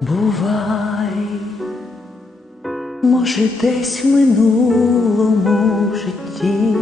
Бувай, може, десь в минулому житті.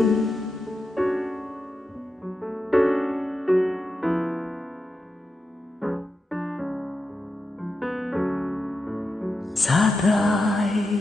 Задай,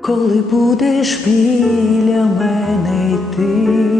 коли будеш біля мене йти.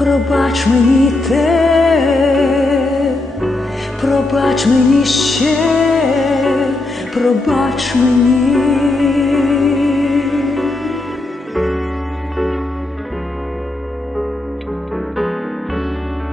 Пробач мені те, пробач мені ще, пробач мені.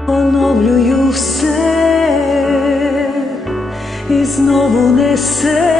Оновлюю все і знову несе,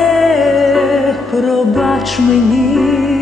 пробач мені.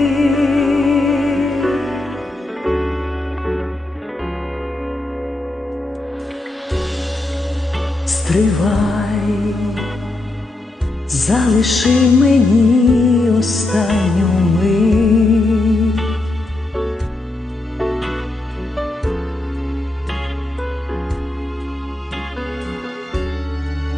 Стривай, залиши мені останню мить.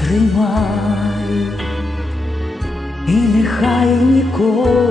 Тримай, і нехай ніколи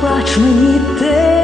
Пробач мені те,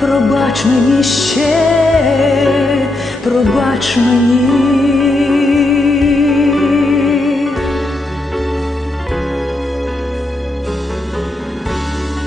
пробач мені ще, пробач мені.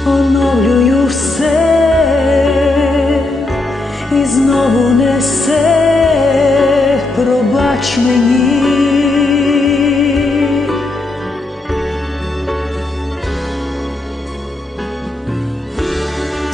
Оновлюю все і знову несе, пробач мені.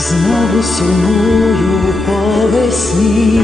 Знову сумую по весні,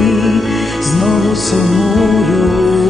знову сумую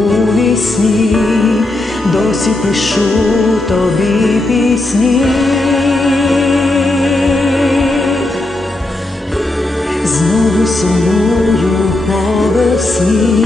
у вісні, досі пишу тобі пісні. Знову сумую по весні,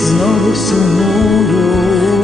знову сумую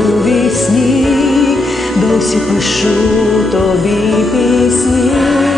у вісні, досі пишу тобі пісні.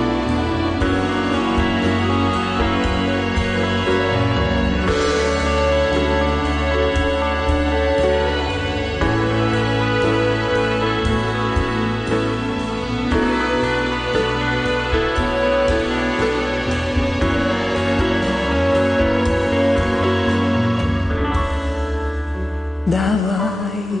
Давай,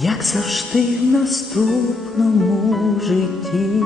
як завжди в наступному житті.